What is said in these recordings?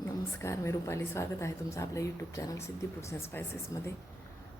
नमस्कार मी रुपाली. स्वागत आहे तुमचं आपल्या YouTube channel Siddhi fruits and स्पायसेसमध्ये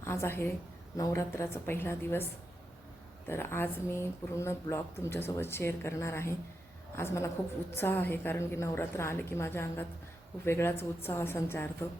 आज आहे नवरात्राचा पहिला दिवस. तर आज मी पूर्ण ब्लॉग तुमच्यासोबत शेअर करणार आहे. आज मला खूप उत्साह आहे कारण की नवरात्र आले की माझ्या अंगात खूप वेगळाच उत्साह संचारतो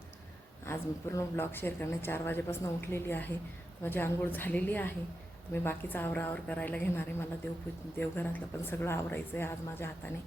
आज मी पूर्ण ब्लॉग शेअर करणे चार वाजेपासून उठलेली आहे. माझी आंघोळ झालेली आहे. मी बाकीचा आवरावर करायला घेणार आहे. मला देव देवघरातलं पण सगळं आवरायचं आहे आज माझ्या हाताने.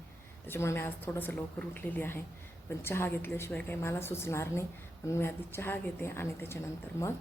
त्याच्यामुळे मी आज थोडंसं लवकर उठलेली आहे. पण चहा घेतल्याशिवाय काही मला सुचणार नाही. पण मी आधी चहा घेते आणि त्याच्यानंतर मग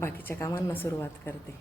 बाकीच्या कामांना सुरुवात करते.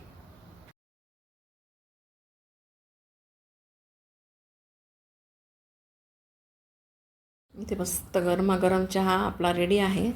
इथे मस्त गरमागरम चहा आपला रेडी आहे.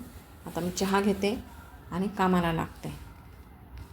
आता मी चहा घेते आणि कामाला लागते.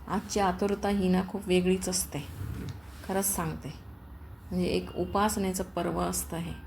आजची आतुरता ही ना खूप वेगळीच असते. खरंच सांगते. म्हणजे एक उपासनेचं पर्व असतं हे.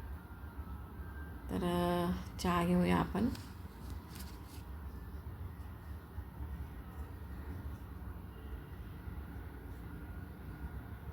तर चहा घेऊया आपण.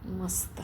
मस्त.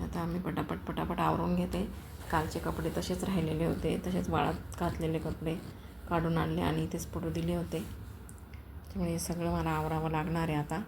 आता आम्ही पटापट पटापट आवरून घेते. कालचे कपडे तसेच राहिलेले होते. तसेच वाळत घातलेले कपडे काढून आणले आणि इथेच पडू दिले होते. त्यामुळे सगळं मला आवरावं लागणार आहे आता.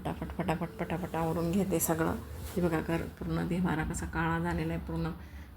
फटाफट फटाफट फटाफट आवरून घेते सगळं. हे बघा कर पूर्ण देवारा कसा काळा झालेला आहे पूर्ण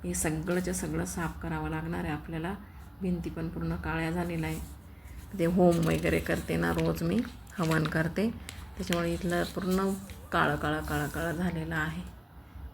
हे सगळंच्या सगळं साफ करावं लागणार आहे आपल्याला. भिंती पण पूर्ण काळ्या झालेल्या आहे. ते होम वगैरे करते ना रोज मी हवन करते. त्याच्यामुळे इथलं पूर्ण काळं काळं काळं काळं झालेलं आहे.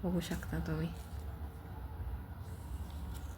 बघू शकता तुम्ही.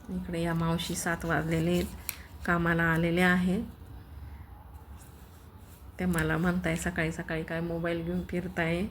इकडे या मावशी सात वाजलेले कामाला आलेले आहे. ते मला म्हणताय सकाळी सकाळी काय मोबाईल घेऊन फिरताय?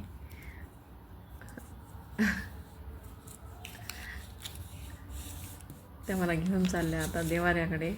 ते मला घेऊन चालले आता देवाऱ्याकडे.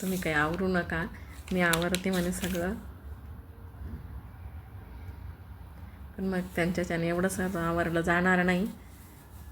तुम्ही काही आवरू नका. मी आवरते म्हणे सगळं. पण मग त्यांच्याच्याने एवढं सगळं आवरलं जाणार नाही.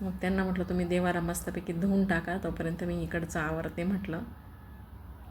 मग त्यांना म्हटलं तुम्ही देवारा मस्तपैकी धुवून टाका तोपर्यंत मी इकडचं आवरते म्हटलं.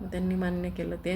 मग त्यांनी मान्य केलं ते.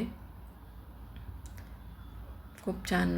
खूप छान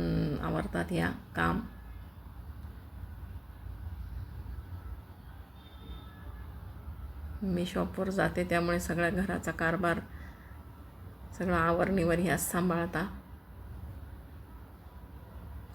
आवडतात या काम. मी शॉपवर जाते त्यामुळे सगळ्या घराचा कारभार सगळं आवरणीवर ह्या सांभाळता.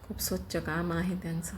खूप स्वच्छ काम आहे त्यांचं.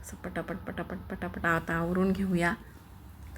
असं पटापट पटापट पटापट आता आवरून घेऊया.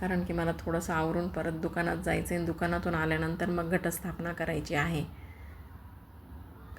कारण की मला थोडंसं आवरून परत दुकानात जायचं आहे दुकानातून आल्यानंतर मग घटस्थापना करायची आहे.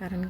कारण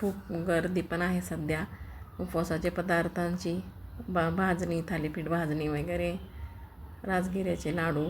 खूप गर्दी पण आहे सध्या. उपवासाचे पदार्थांची बा भाजणी थालीपीठ भाजणी वगैरे राजगिऱ्याचे लाडू.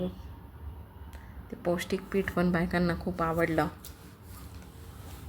ते पौष्टिक पीठ पण बायकांना खूप आवडलं.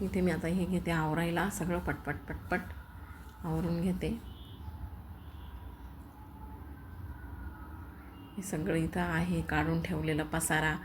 इथे मी आता हे घेते आवरायला सगळं पटपट पटपट आवरून घेते. हे सगळं इथं आहे काढून ठेवलेलं पसारा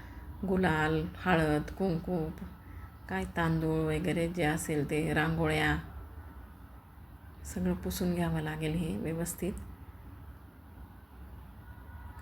गुलाल हळद कुंकू काय तांदूळ वगैरे जे असेल ते रांगोळ्या सगळं पुसून घ्यावं लागेल हे व्यवस्थित.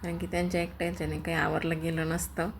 कारण की त्यांच्या एकट्याच्याने काही आवरलं गेलं नसतं.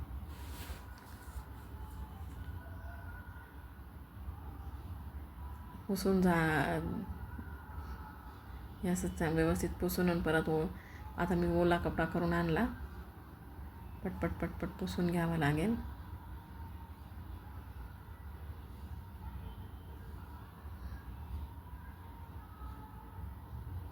पुसून जा हे असं व्यवस्थित पुसून आणि परत ओ आता मी ओला कपडा करून आणला. पटपट पटपट पुसून घ्यावं लागेल.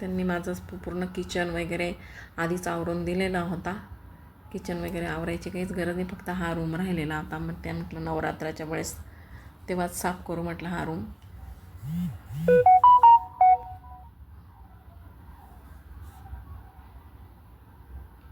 त्यांनी माझं पूर्ण किचन वगैरे आधीच आवरून दिलेला होता. किचन वगैरे आवरायची काहीच गरज नाही फक्त हा रूम राहिलेला होता. मग त्या म्हटलं नवरात्राच्या वेळेस तेव्हाच साफ करू म्हटलं हा रूम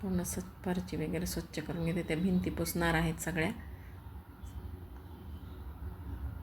पूर्ण स्वच्छ फरची वगैरे स्वच्छ करून घेते. त्या भिंती पुसणार आहेत सगळ्या.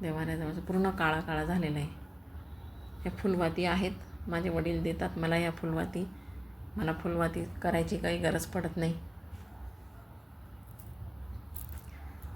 देवाऱ्याजवळचं पूर्ण काळा काळा झालेला आहे. ह्या फुलवाती आहेत. माझे वडील देतात मला या फुलवाती. मला फुलवाती करायची काही गरज पडत नाही.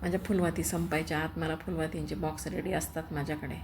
माझ्या फुलवाती संपायच्या आत मला फुलवातींचे बॉक्स रेडी असतात माझ्याकडे.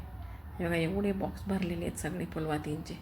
हे बघा एवढे बॉक्स भरलेले आहेत सगळे फुलवातींचे.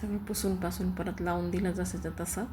सगळं पुसून पासून परत लावून दिलं जसंच्या तसं.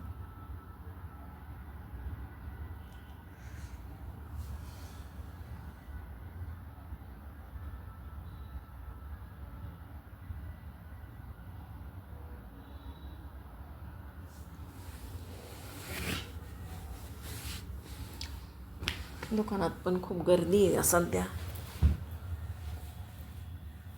दुकानात पण खूप गर्दी आहे सध्या.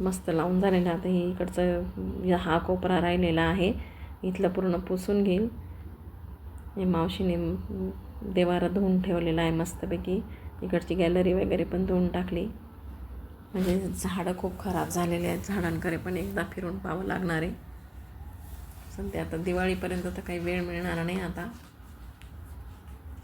मस्त लावून झालेलं आता हे इकडचं हा कोपरा राहिलेला आहे. इथलं पूर्ण पुसून घेईल हे मावशीने देवारा धुवून ठेवलेला आहे मस्तपैकी. इकडची गॅलरी वगैरे पण धुवून टाकली. म्हणजे झाडं खूप खराब झालेले आहेत. झाडांकडे पण एकदा फिरून पाहावं लागणार आहे. सध्या आता दिवाळीपर्यंत तर काही वेळ मिळणार नाही आता.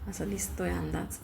असं दिसतोय अंदाज.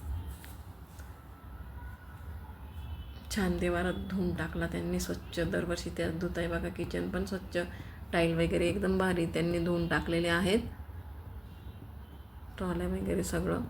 छान देवारात धुवून टाकला त्यांनी स्वच्छ. दरवर्षी त्यात धुत आहे बघा किचन पण स्वच्छ. टाईल वगैरे एकदम भारी त्यांनी धुवून टाकलेले आहेत. ट्रॉल्या वगैरे सगळं.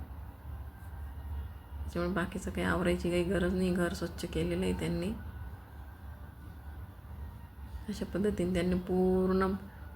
त्याच्यामुळे बाकीचं काही आवरायची काही गरज नाही. घर स्वच्छ केलेलं आहे त्यांनी. अशा पद्धतीने त्यांनी पूर्ण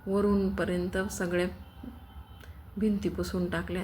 वरूनपर्यंत सगळ्या भिंती पुसून टाकल्या.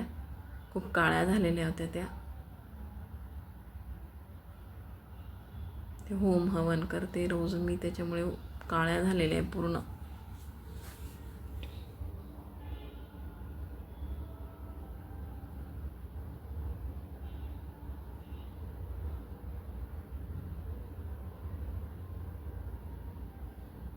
खूप काळ्या झालेल्या होत्या त्या. ते होम हवन करते. रोज मी त्याच्यामुळे काळ्या झालेल्या आहे पूर्ण.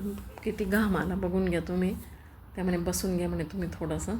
मला किती घाम आला बघून घ्या तुम्ही. त्यामुळे बसून घ्या म्हणे तुम्ही थोडंसं.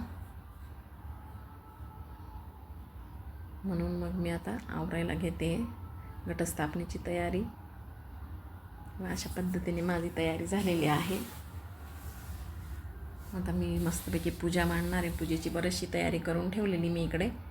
म्हणून मग मी आता आवरायला घेते घटस्थापनेची तयारी. अशा पद्धतीने माझी तयारी झालेली आहे. आता मी मस्तपैकी पूजा मांडणार आहे. पूजेची बरीचशी तयारी करून ठेवलेली मी इकडे.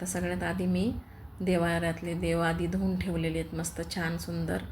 आता सगळ्यात आधी मी देवाऱ्यातले देव आधी धुवून ठेवलेले आहेत मस्त छान सुंदर.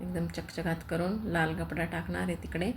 एकदम चकचकात करून लाल कपडा टाकणार आहे तिकडे.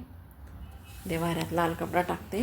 देवाऱ्यात लाल कपडा टाकते.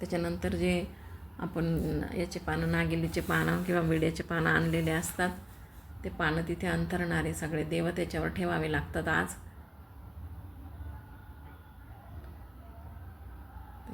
त्याच्यानंतर जे आपण याचे पानं नागिलीचे पानं किंवा विड्याचे पानं आणलेले असतात ते पानं तिथे अंतरणारे सगळे. देव त्याच्यावर ठेवावे लागतात आज.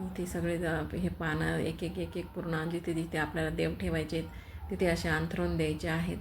इथे सगळे हे पानं एक एक एक एक पूर्ण जिथे जिथे आपल्याला देव ठेवायचे आहेत तिथे असे अंथरून द्यायचे आहेत.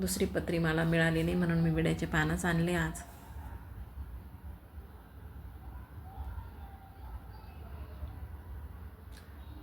दुसरी पत्री मला मिळाली नाही म्हणून मी विड्याचे पानंच आणले आज.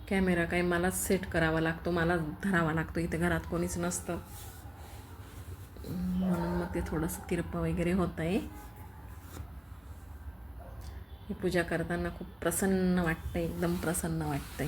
कॅमेरा काही मलाच सेट करावा लागतो मलाच धरावा लागतो. इथे घरात कोणीच नसतं. म्हणून मग ते थोडंसं तिरपं वगैरे होत आहे. ही पूजा करताना खूप प्रसन्न वाटतं एकदम प्रसन्न वाटतंय.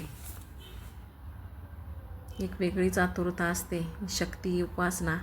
एक वेगळीच आतुरता असते. शक्ती उपासना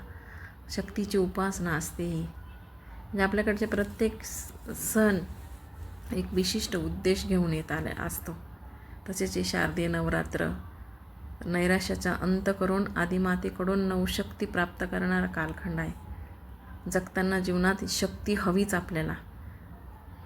शक्तीची उपासना असते ही. म्हणजे आपल्याकडचे प्रत्येक स- सण एक विशिष्ट उद्देश घेऊन येत आले असतो. तसेच हे शारदीय नवरात्र नैराश्याचा अंत करून आदिमातेकडून नवशक्ती प्राप्त करणारा कालखंड आहे. जगताना जीवनात शक्ती हवीच आपल्याला.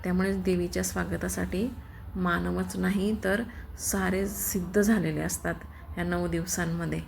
त्यामुळेच देवीच्या स्वागतासाठी मानवच नाही तर सारे सिद्ध झालेले असतात. या नऊ दिवसांमध्ये.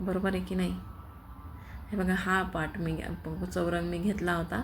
बरोबर आहे की नाही? हे बघा हा पाठ मी चौरंग मी घेतला होता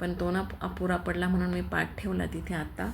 पण तो ना अपुरा पडला म्हणून मी पाठ ठेवला तिथे आत्ता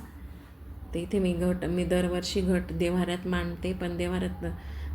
ते इथे मी घट मी दरवर्षी घट देवाऱ्यात मांडते पण देवाऱ्यात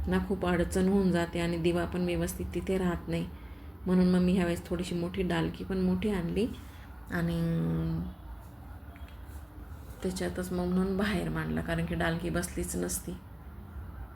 ना खूप अडचण होऊन जाते आणि दिवा पण व्यवस्थित तिथे राहत नाही. म्हणून मग मी ह्यावेळेस थोडीशी मोठी डालकी पण मोठी आणली आणि त्याच्यातच मग म्हणून बाहेर मांडला कारण की डालकी बसलीच नसती.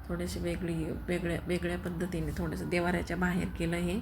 थोडेसे वेगळी वेगळ्या वेगळ्या पद्धतीने थोडंसं देवाऱ्याच्या बाहेर केलं हे.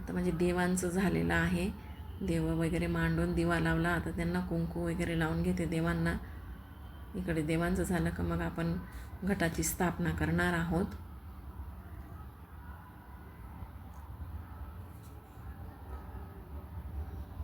आता म्हणजे देवांचं झालेलं आहे. देव वगैरे मांडून दिवा लावला. आता त्यांना कुंकू वगैरे लावून घेते देवांना. इकडे देवांचं झालं का मग आपण घटाची स्थापना करणार आहोत.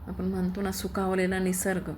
आपण म्हणतो ना सुकावलेला निसर्ग.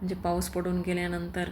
म्हणजे पाऊस पडून गेल्यानंतर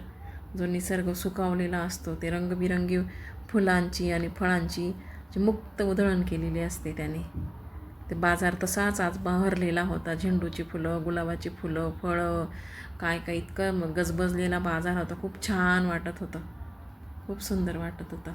जो निसर्ग सुकावलेला असतो ते रंगबिरंगी फुलांची आणि फळांची जी मुक्त उधळण केलेली असते त्याने. ते बाजार तसाच आज बहरलेला होता. झेंडूची फुलं गुलाबाची फुलं फळं काय काय इतकं गजबजलेला बाजार होता. खूप छान वाटत होतं. खूप सुंदर वाटत होतं.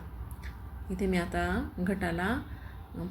इथे मी आता घटाला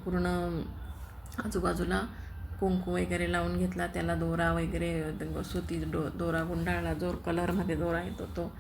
पूर्ण आजूबाजूला कुंकू वगैरे लावून घेतला. त्याला दोरा वगैरे सुती डो दोरा गुंडाळला. जो कलरमध्ये दोरा येतो तो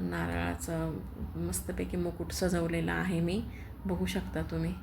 नारळाचं मस्तपैकी मुकुट सजवलेला आहे मी. बघू शकता तुम्ही.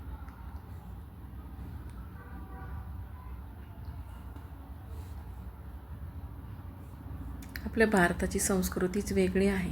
आपल्या भारताची संस्कृतीच वेगळी आहे.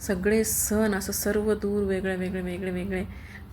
सगळे सण असं सर्व दूर वेगळे वेगळे वेगळे वेगळे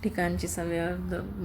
ठिकाणची सवय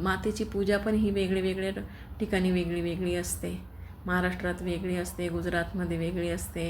मातेची पूजा पण ही वेगळी वेगळ्या ठिकाणी वेगळी वेगळी असते. महाराष्ट्रात वेगळी असते गुजरातमध्ये वेगळी असते.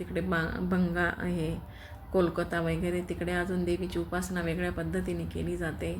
तिकडे बा बंगा हे कोलकाता वगैरे तिकडे अजून देवीची उपासना वेगळ्या पद्धतीने केली जाते.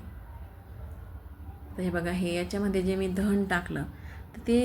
तर हे बघा हे याच्यामध्ये जे मी दहन टाकलं तर ते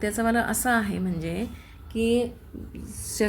त्याचं मला असं आहे म्हणजे की श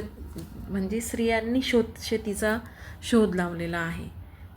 म्हणजे स्त्रियांनी शोध शेतीचा शोध लावलेला आहे.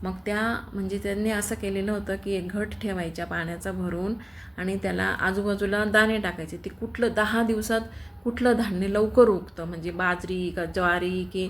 मग त्या म्हणजे त्यांनी असं केलेलं होतं की एक घट ठेवायच्या पाण्याचा भरून आणि त्याला आजूबाजूला दाणे टाकायचे. ते कुठलं दहा दिवसात कुठलं धान्य लवकर उगतं? म्हणजे बाजरी का ज्वारी की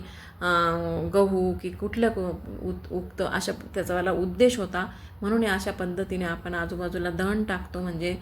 गहू की कुठलं उत उगतं? अशा त्याचा मला उद्देश होता. म्हणून अशा पद्धतीने आपण आजूबाजूला दहन टाकतो. म्हणजे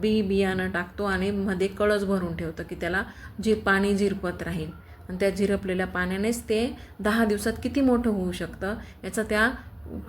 बी बियाणं टाकतो आणि मध्ये कळस भरून ठेवतो की त्याला जे पाणी झिरपत राहील. आणि त्या झिरपलेल्या पाण्यानेच ते दहा दिवसात किती मोठं होऊ शकतं? याचा त्या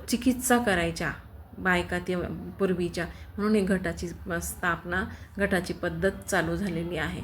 चिकित्सा करायच्या बायका ते पूर्वीच्या. म्हणून ही घटाची स्थापना घटाची पद्धत चालू झालेली आहे.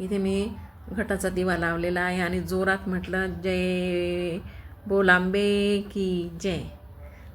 इथे मी घटाचा दिवा लावलेला आहे आणि जोरात म्हटलं जय बोलांबे की जय.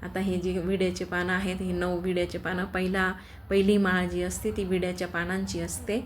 आता हे जी विड्याचे पानं आहेत हे नऊ विड्याचे पानं. पहिला पहिली माळ जी असते ती विड्याच्या पानांची असते.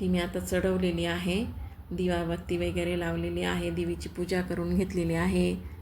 ती मी आता चढवलेली आहे. दिवाबत्ती वगैरे लावलेली आहे. देवीची पूजा करून घेतलेली आहे.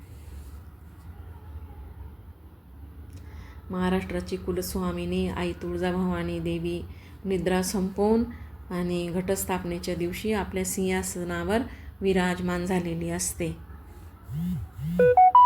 महाराष्ट्राची कुलस्वामिनी आई तुळजाभवानी देवी निद्रा संपवून आणि घटस्थापनेच्या दिवशी आपल्या सिंहासनावर विराजमान झालेली असते.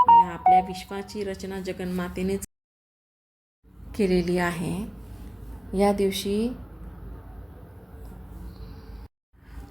या आपल्या विश्वाची रचना जगन्मातेनेच केलेली आहे. या दिवशी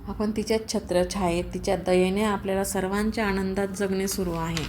आपण तिच्या छत्रछायेत तिच्या दयेने आपल्याला सर्वांच्या आनंदात जगणे सुरू आहे.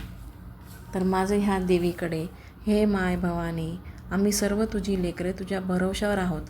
तर माझं ह्या देवीकडे हे माय भवानी आम्ही सर्व तुझी लेकरे तुझ्या भरवशावर आहोत.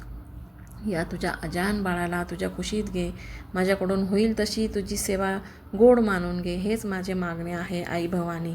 या तुझ्या अजान बाळाला तुझ्या कुशीत घे. माझ्याकडून होईल तशी तुझी सेवा गोड मानून घे. हेच माझे मागणे आहे आई भवानी.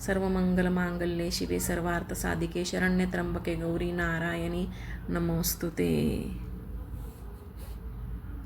सर्व मंगल मांगल्ये शिवे सर्वार्थ साधिके शरण्य त्र्यंबके गौरी नारायणी. नमोस्तुते.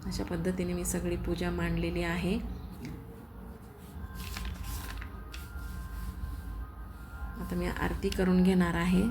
अशा पद्धतीने मी सगळी पूजा मांडलेली आहे. आता मी आरती करून घेणार आहे.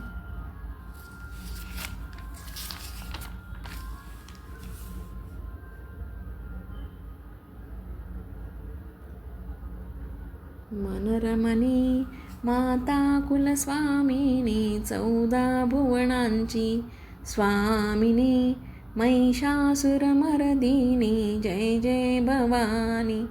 मनरमणी माता कुलस्वामिनी चौदा भुवनांची. स्वामिनी महिषासुरमर्दिनी जय जय भवानी.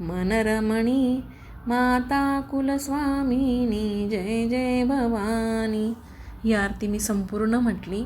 मनरमणी माता कुलस्वामिनी जय जय भवानी. ही आरती मी संपूर्ण म्हटली.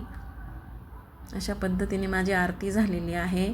अशा पद्धतीने माझी आरती झालेली आहे.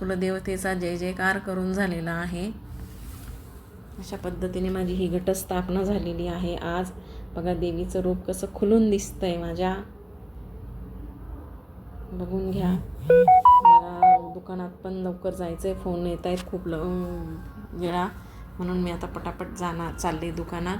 कुलदेवतेचा जय जयकार करून झालेला आहे. अशा पद्धतीने माझी ही घटस्थापना झालेली आहे आज. बघा देवीचं रूप कसं खुलून दिसतंय माझ्या. बघून घ्या. दुकानात पण लवकर जायचं आहे फोन येत आहेत खूप ल वेळा. म्हणून मी आता पटापट जाणार चालले दुकानात.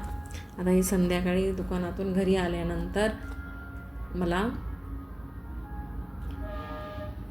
आता ही संध्याकाळी दुकानातून घरी आल्यानंतर मला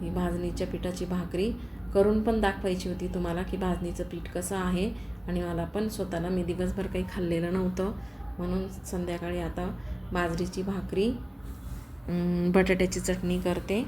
ही भाजणीच्या पिठाची भाकरी करून पण दाखवायची होती तुम्हाला की भाजणीचं पीठ कसं आहे. आणि मला पण स्वतःला मी दिवसभर काही खाल्लेलं नव्हतं. म्हणून संध्याकाळी आता बाजरीची भाकरी बटाट्याची चटणी करते.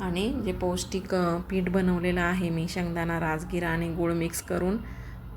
आणि जे पौष्टिक पीठ बनवलेलं आहे मी शेंगदाणा राजगिरा आणि गूळ मिक्स करून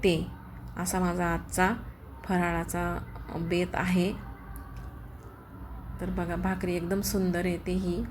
ते असा माझा आजचा फराळाचा बेत आहे. तर बघा भाकरी एकदम सुंदर येते ही.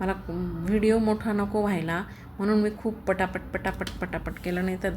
मला व्हिडिओ मोठा नको व्हायला म्हणून मी खूप पटापट पटापट पटापट केलं. नाही तर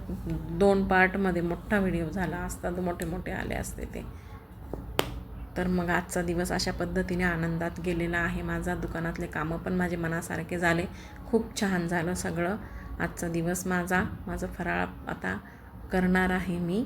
दोन पार्टमध्ये मोठा व्हिडिओ झाला असता तर मोठे मोठे आले असते ते. तर मग आजचा दिवस अशा पद्धतीने आनंदात गेलेला आहे. माझा दुकानातले कामं पण माझे मनासारखे झाले. खूप छान झालं सगळं. आजचा दिवस माझा माझं फराळ आता करणार आहे मी.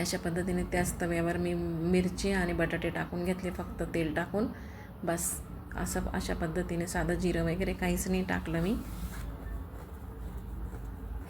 अशा पद्धतीने त्याच तव्यावर मी मिरची आणि बटाटे टाकून घेतले फक्त तेल टाकून. बस असं अशा पद्धतीने साधं जिरं वगैरे काहीच नाही टाकलं मी.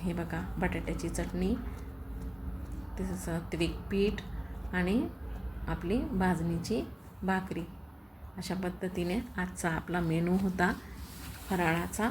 हे बघा बटाट्याची चटणी तसं त्विक पीठ आणि आपली भाजणीची भाकरी. अशा पद्धतीने आजचा आपला मेनू होता फराळाचा.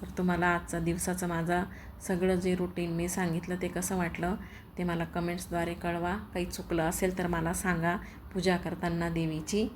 तर तुम्हाला आजचा दिवसाचं माझा सगळं जे रुटीन मी सांगितलं ते कसं वाटलं ते मला कमेंट्सद्वारे कळवा. काही चुकलं असेल तर मला सांगा पूजा करताना देवीची.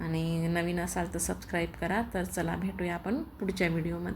आणि नवीन असाल तर सबस्क्राईब करा. तर चला भेटूया आपण पुढच्या व्हिडिओमध्ये